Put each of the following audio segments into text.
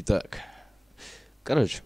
Итак, короче,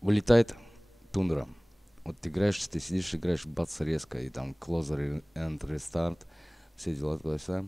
вылетает тундра. Вот ты играешь, ты сидишь, играешь, бац, резко, и там closer and restart, все дела туда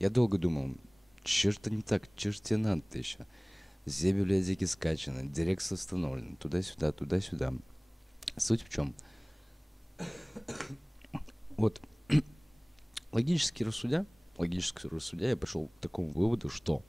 Я долго думал, что то не так, что ж тебе надо-то еще? Все библиотеки скачаны, директ установлен, туда-сюда, туда-сюда. Суть в чем? вот логически рассудя, логически рассудя, я пришел к такому выводу, что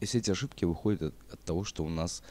если эти ошибки выходят от, от того, что у нас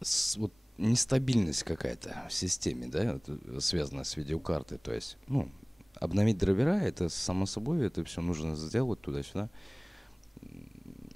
с, вот нестабильность какая-то в системе, да, связанная с видеокартой, то есть, ну, обновить драйвера, это само собой, это все нужно сделать туда-сюда.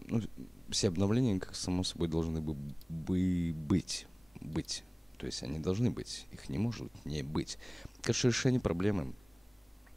Ну, все обновления, как само собой, должны бы, бы быть, быть. То есть они должны быть, их не может не быть. Короче, решение проблемы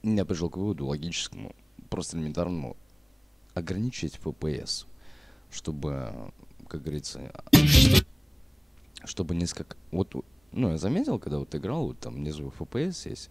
я пришел к выводу логическому, просто элементарному, ограничить FPS, чтобы, как говорится, чтобы несколько... Вот, ну, я заметил, когда вот играл, вот там внизу FPS есть,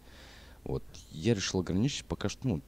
вот, я решил ограничить пока что, ну,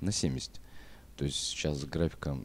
на 70. То есть сейчас графика,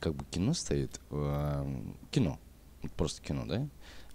как бы кино стоит, э, кино, просто кино, да?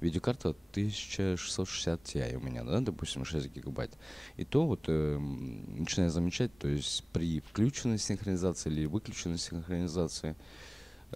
Видеокарта 1660 Ti у меня, да, допустим, 6 гигабайт. И то вот э, начинаю замечать, то есть при включенной синхронизации или выключенной синхронизации,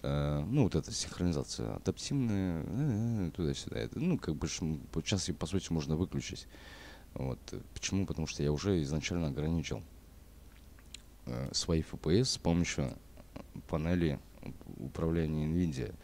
э, ну вот эта синхронизация адаптивная, э, туда-сюда, это, ну как бы сейчас ее по сути можно выключить. Вот. Почему? Потому что я уже изначально ограничил э, свои FPS с помощью панели управления NVIDIA.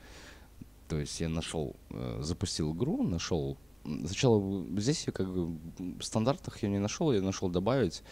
То есть я нашел, э, запустил игру, нашел Сначала здесь я как бы в стандартах я не нашел, я нашел добавить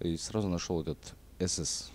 и сразу нашел этот SS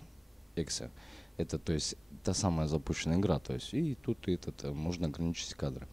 Exe. Это то есть та самая запущенная игра, то есть и тут и этот э, можно ограничить кадры.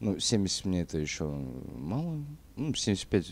Ну, 70 мне это еще мало. Ну, 75,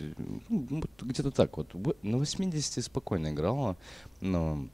ну, где-то так вот. На 80 спокойно играла, но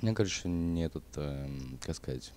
мне, короче, не этот, э, как сказать,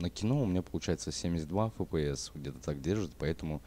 на кино у меня получается 72 FPS, где-то так держит, поэтому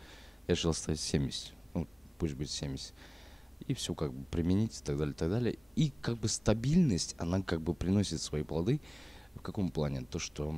я решил ставить 70. Ну, пусть будет 70. И все как бы применить и так далее, и так далее. И как бы стабильность, она как бы приносит свои плоды. В каком плане? То, что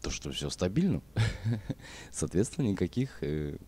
то, что все стабильно, соответственно, никаких э,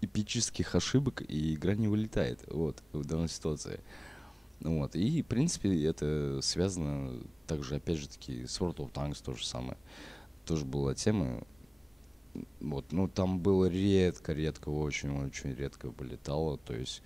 эпических ошибок и игра не вылетает вот, в данной ситуации. Вот. И, в принципе, это связано также, опять же таки, с World of Tanks то же самое. Тоже была тема. Вот, ну, там было редко, редко, очень, очень редко вылетало. То есть,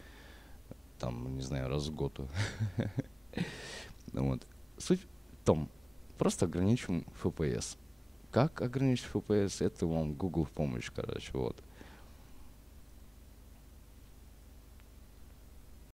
там, не знаю, раз в год. Вот. Суть в том, просто ограничим FPS. Как ограничить FPS? Это вам Google в помощь, короче, вот.